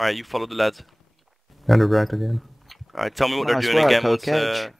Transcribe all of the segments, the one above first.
Alright, you follow the lads. Under right again. Alright, tell me what Nice they're doing work, again once, Okage. uh,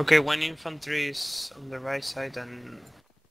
Okay, one infantry is on the right side and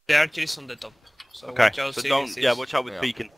the archer is on the top. So Okay, watch out so don't, this yeah, watch out with Yeah. beacon.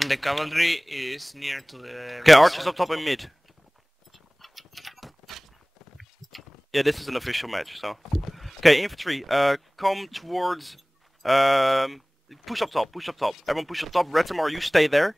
And the cavalry is near to the Okay, right archers side. up top and mid. Yeah, this is an official match, so. Okay, infantry, uh, come towards, um, push up top, push up top. Everyone push up top. Retamar, you stay there.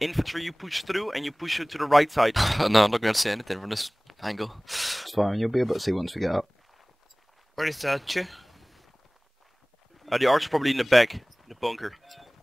Infantry, you push through, and you push it to the right side. no, I'm not going to be able to see anything from this angle. It's fine, you'll be able to see once we get up. Where is the archer? Uh, the archer's probably in the back, in the bunker.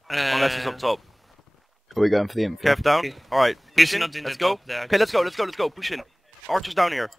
Unless he's Uh, up top. Are we going for the info? Kev down. Okay. Alright, He's push in. not in Let's the go. top, the Okay, let's go, let's go, let's go. Push in. Archer's down here.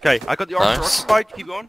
Okay, I got the archer Nice. occupied. Keep going.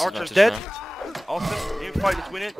Archer's dead. now. Awesome. In fight, let's win it.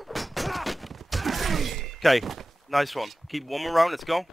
Okay, nice one. Keep one more round, let's go.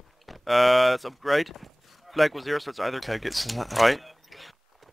Uh, let's upgrade. Flag was here, so it's either Targets and that. right.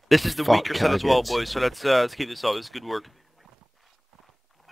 This is the Fuck weaker set as well, boys. So let's uh, let's keep this up. It's good work.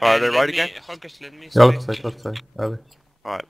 Alright, And they're right me- again. Hawkers, let me Yeah, left straight. side, left side. Alley. Alright.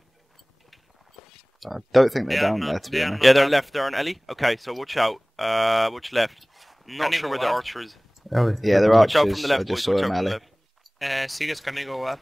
I don't think they're They down not- there, to be they honest. Yeah, they're left. They're on alley. Okay, so watch out. Uh, watch left. Not sure where the archer is. Alley. Yeah, they're Watch out archers. from the left, I just boys. saw Watch him out from the left. Uh, Seagulls, can I go up?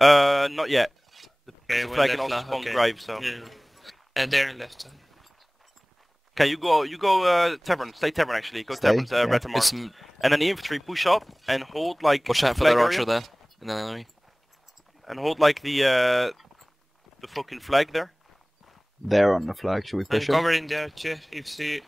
Uh, not yet. The, Okay, the when flag they can also spawn okay. grave, so. Yeah. Uh, they're in left. Okay, you go. You go. Uh, tavern. Stay tavern actually. Go Stay, tavern. Uh, yeah. Retamar. There's And then the infantry push up and hold like watch out for flag their area, archer there. In the enemy. and hold like the uh, the fucking flag there. They're on the flag, should we I'm push them? covering the archer if she...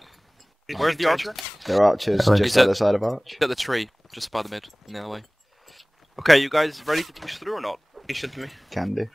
if Where's the archer? They're archers, Alley. just He's at- other side of arch. Got the tree, just by the mid, in the other way. Okay, you guys ready to push through or not? He shot me. Can do.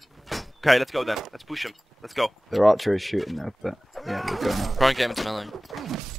Okay, let's go then. Let's push him. Let's go. Their archer is shooting though, but yeah, we're going up. Try and get him into melee.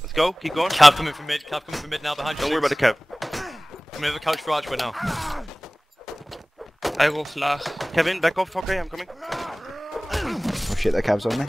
Let's go. Keep going. Cav coming from mid, Cav coming from mid now behind you. Don't worry about the Six. Kev. Coming over couch for Archway now. I will flag. Kevin, back off. Okay, I'm coming. Oh shit, their cav's on me.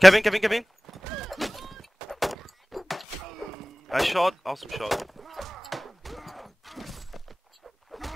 Kevin, Kevin, Kevin. Nice shot. Awesome shot.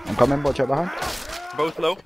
I'm coming, watch out behind. Both low.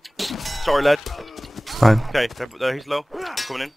Sorry, lad. Fine. Okay, there, there, he's low. Coming in.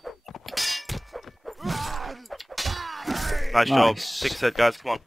Nice, job. Six set, guys. Come on.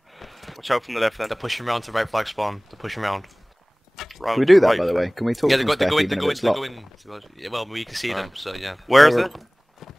Watch out from the left then. They're pushing round to right flag spawn. They're pushing round. Round Can we do that, right. by the way? Can we talk yeah, to they go, them they're going, they even go if in, it's they locked? go in. Yeah, well, we can see them, so yeah. Where is Or- it?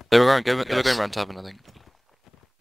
They were going, go, they were Yes. going around tavern, I think.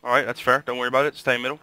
Alright, that's fair. Don't worry about it. Stay in middle.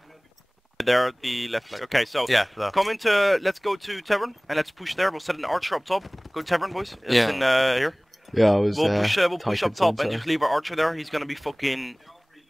There at the left leg. Okay, so Yeah, there. come into. Let's go to tavern and let's push there. We'll set an archer up top. Go tavern, boys. It's Yeah. in uh, here. Yeah, I was. We'll uh, push. Uh, we'll push up top and just leave our archer there. He's gonna be fucking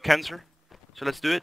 cancer. So let's do it.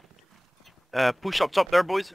Uh, push up top there, boys.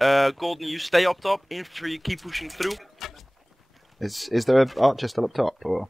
Uh, Golden, you stay up top. Infantry, keep pushing through. Is is there an archer still up top or?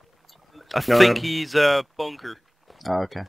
I No, think um, he's uh, bunker. Oh, okay.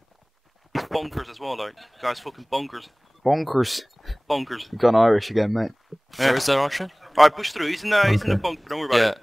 He's bunkers as well, like guys, fucking bunkers, Bonkers. Bonkers. You've gone Irish again, mate. Yeah. Where is their archer? All right, push through. He's in the he's in the Okay. bunker. Don't worry about Yeah. it.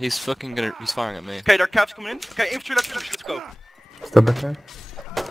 He's fucking gonna, he's firing at me. Okay, their caps coming in. Okay, infantry, let's push. Let's go. Step back there.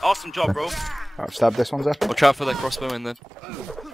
Awesome job, bro. I've stabbed this one's up. Watch out for their crossbow in the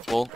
wall.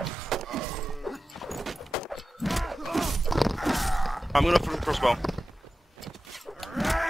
I'm gonna throw the crossbow.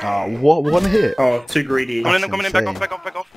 Oh, what one hit? Oh, too greedy. Coming in, That's I'm coming in. Back off, back off, back off.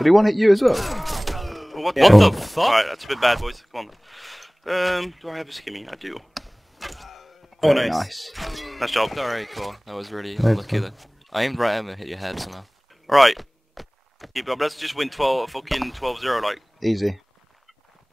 Did he one hit you as well? Oh, what What the? the fuck? Alright, that's a bit bad, boys. Come on. Um, do I have a skimmy? I do. Oh, Very nice. Nice job. Alright, cool. That was really Nice unlucky one. there. I aimed right at him and hit your head somehow. Alright. Keep up. Let's just win 12, fucking 12-0, like. Easy.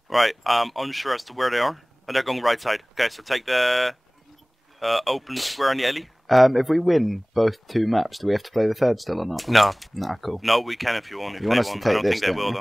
Right, I'm unsure as to where they are. And they're going right side. Okay, so take the uh, open square on the alley. Um, if we win both two maps, do we have to play the third still or not? No. Nah, cool. No, we can if you want. If You want us to take I don't this, think they don't will, you?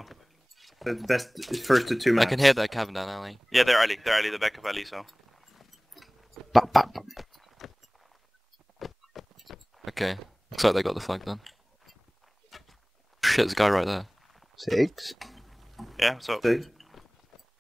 though. The best first to two I can hear that cavern down alley. Yeah, they're alley. They're alley, the back of alley, so. Bap, bap, bap. Okay. Looks like they got the flag then. Shit, there's a guy right there. Six. Yeah, so. See?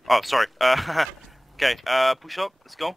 Oh, sorry. Uh, okay, uh, push up. Let's go.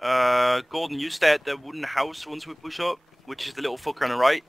Uh, Golden, you stay at the wooden house once we push up, which is the little fucker on the right.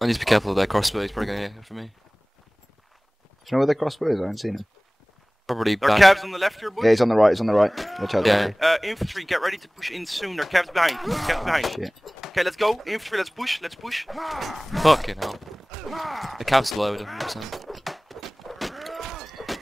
I need to be careful of that crossbow. He's probably gonna hit for me. Do you know where the crossbow is? I haven't seen him. Probably There are back. cavs on the left here, boys. Yeah, he's on the right. He's on the right. Watch out. Yeah. Uh, infantry, get ready to push in soon. There are cavs behind. Cavs behind. Shit. Okay, let's go. Infantry, let's push. Let's push. Fucking hell. The cav's low, 100%.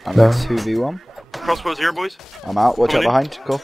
I'm No. two v one. Crossbows here, boys. I'm out. Watch out Coming in. behind. Cool.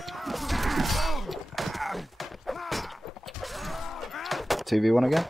Two v one again.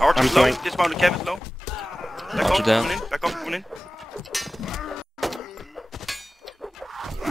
Archer's I'm low. sorry. Dismounted Kev is low. Back Archer off, down. coming in. Back off, coming in.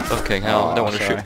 Fucking hell, I don't Oh, want to shoot.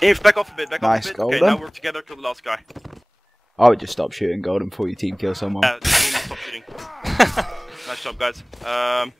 Inf, back off a bit. Back Nice off a bit. goal okay, then. now work together. Kill the last guy. I would just stop shooting golden before your team kills someone. Uh, stop shooting. nice job, guys. Um,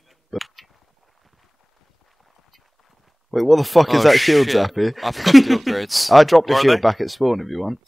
Wait, what the fuck is Oh, that shield shit. zappy? I forgot to do upgrades. I dropped the Where are shield they? back at spawn if you want.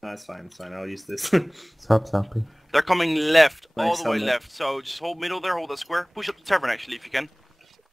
That's fine, it's fine. I'll use this. Stop, Zappy. they're coming left, all Nice the way left. So just hold middle there, hold that square. Push up the tavern actually, if you can.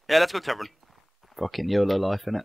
Yeah, let's go tavern. Fucking YOLO life, innit?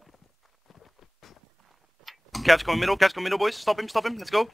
Cavs coming middle. Cavs coming middle, boys. Stop him. Stop him. Let's go.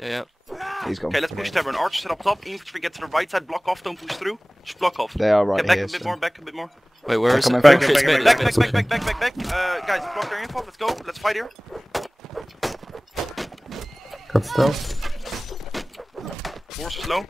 Yeah, yeah. He's gone. Okay, let's push tavern. Archer set up top. Infantry get to the right side. Block off. Don't push through. Just block off. They are right Get back here. a bit so- more. Back a bit more. Wait, where They're is coming it? back, Okay, it's back, Back, back, back, back, back, back, back. Uh, guys, block their info. Let's go. Let's fight here. Cut still. Force is low.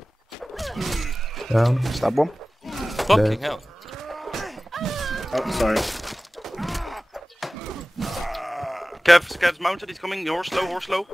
Down. Stab one. mid. Fucking hell. oh, sorry. Cavs, Cavs mounted. He's coming. Horse low. Horse low.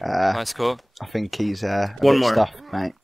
Uh, Nice call. I think he's uh, a One bit more. stuffed, mate.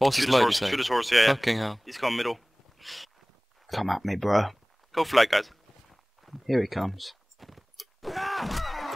Horse Shoot is low, you horse. say? Shoot his horse. Yeah, yeah. Fucking hell. He's coming middle. Come at me, bro. Go fly, guys. Here he comes.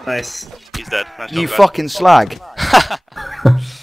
Nice. He's dead. Nice You job, guys. fucking slag.